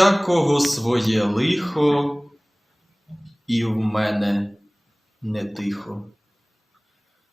всякого своє лихо, і в мене не тихо.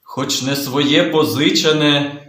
Хоч не своє позичене,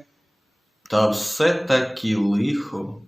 та все таки лихо,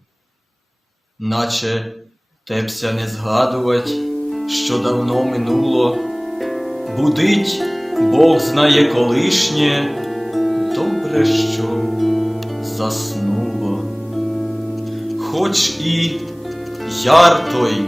наче тепся не згадувать, що давно минуло, будить Бог знає колишнє, добре, що заснуло. Хоч і яр той,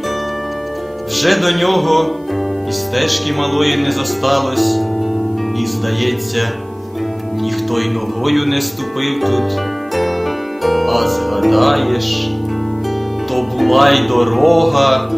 вже до нього і стежки малої не зосталось, і, здається, ніхто й ногою не ступив тут. А згадаєш, то була й дорога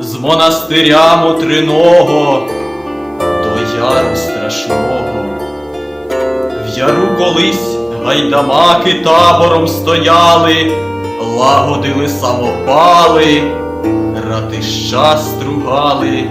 з монастиря Мотриного до яру страшного. В яру колись гайдамаки табором стояли, лагодили самопали, ратища стругали.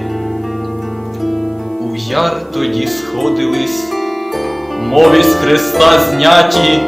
У яр тоді сходились, мов із хреста зняті,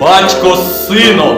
батько з сином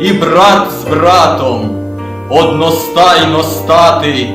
і брат з братом, одностайно стати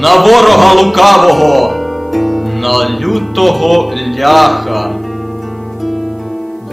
на ворога лукавого, на лютого ляха.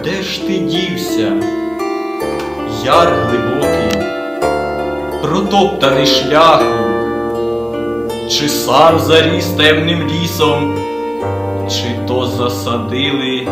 Де ж ти дівся, яр глибокий, протоптаний шляхом, чи сам заріс темним лісом, чи то засадили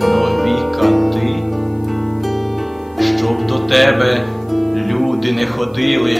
нові кати, щоб до тебе люди не ходили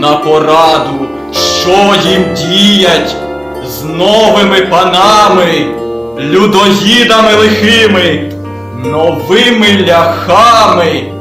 на пораду, що їм діять з новими панами, людоїдами лихими, новими ляхами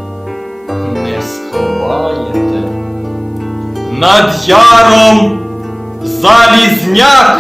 не сховаєте. Над яром залізняк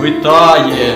витає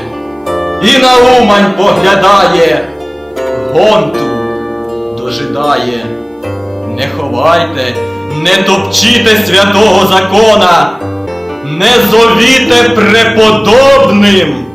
і на умань поглядає, гонту дожидає. Не ховайте, не топчіте святого закона, не зовіте преподобним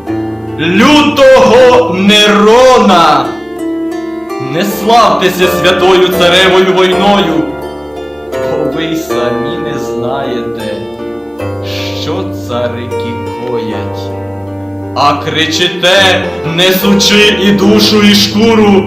лютого Нерона. Не славтеся святою царевою війною, бо ви самі не знаєте, що царики коять. А кричите, несучи і душу, і шкуру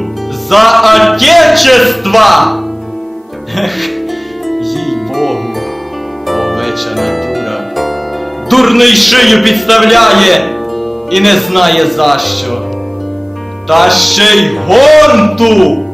за отечества. Ех, їй Богу, овеча натура, дурний шию підставляє і не знає за що. Та ще й гонту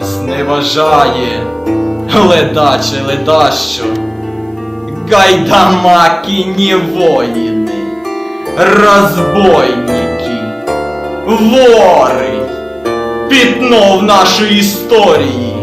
зневажає, ледаче ледащо. Гайдамаки не воїни, розбойники, вори, пітно в нашій історії.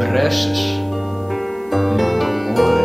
Брешеш, Людоморе,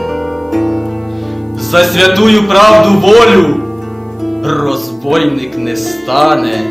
за святую правду волю розбойник не стане,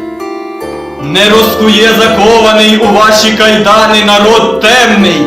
не розкує закований у ваші кайдани народ темний,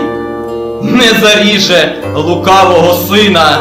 не заріже лукавого сина,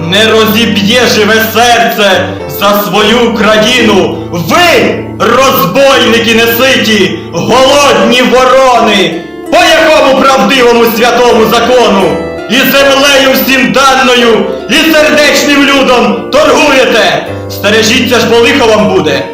не розіб'є живе серце за свою країну. Ви, розбойники неситі, голодні ворони, по якому правдивому святому закону, і землею всім данною, і сердечним людом торгуєте. Стережіться ж, бо лихо вам буде.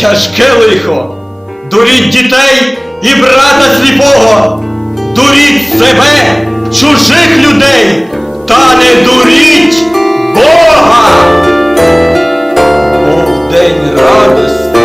Тяжке лихо. Дуріть дітей і брата сліпого. Дуріть себе, чужих людей, та не дуріть Бога. Бо в день радості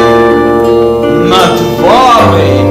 над вами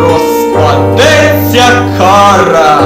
розпадеться кара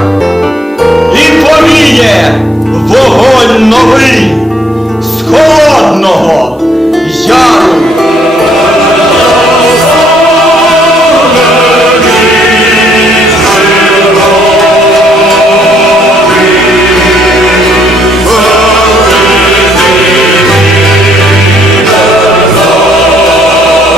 і повіє вогонь новий